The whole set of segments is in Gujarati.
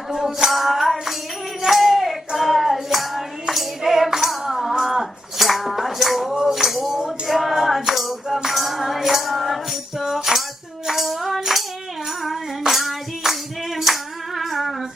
તું કાળી રે કલ્યાણી રે માં. ત્યાં જોવું ત્યાં જોગ માયા તો અસુરો ને નારી રે માં.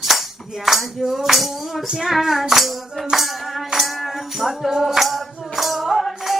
જ્યાં જોવું ત્યાં જોગ માયા તો અસુરો ને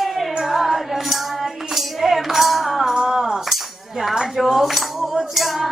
નારી રે માં. જ્યાં જોવું ત્યાં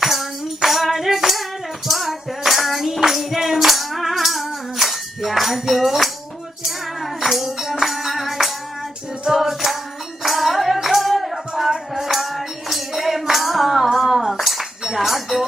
શંકર ઘર પટરાણી રે માં. ત્યાં જો ત્યાં જો માયા તું તો શંકર ઘર પટરાણી રે માં. ત્યાં જો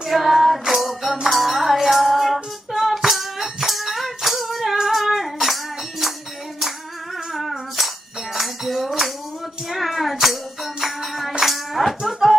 ત્યાં જો માયા ત્યાં જો ત્યાં જો માયા તું તો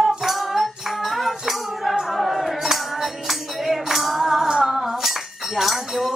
जो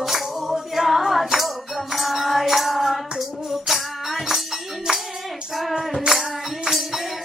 त्या जो कमाया तू पानी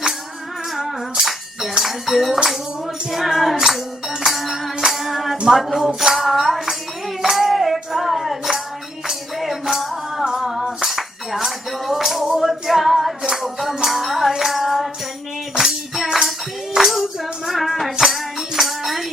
माँ। त्या जो त्या जो कमाया मधुपानी ने कल्याणी रे माँ। त्या जो त्या जो कमाया तने बीजा पीऊ गमा जानी मारी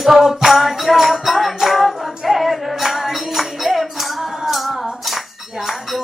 તો પાંચા પાંચા વગેર રાણી રે માં. ત્યાં જો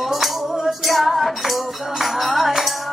ત્યાં જોગ માયા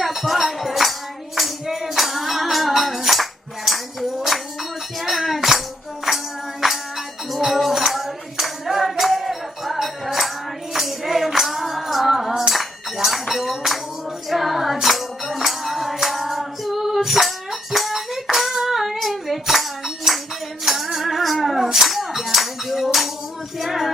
பாட்டு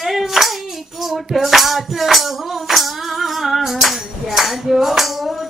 દેજે વૈકુંઠ વાસ હો માં જ્યાં જો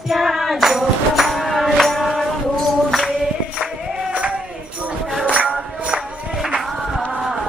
ત્યાં જોગમાયા તું દેજે વૈકુંઠ વાસો રે માં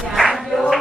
જ્યાં જોઉં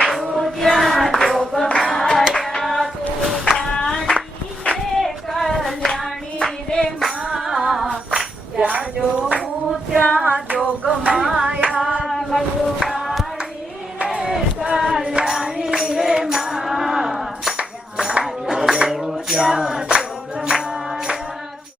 ત્યાં જોગ માયા તું કાળી રે કલ્યાણી રે માં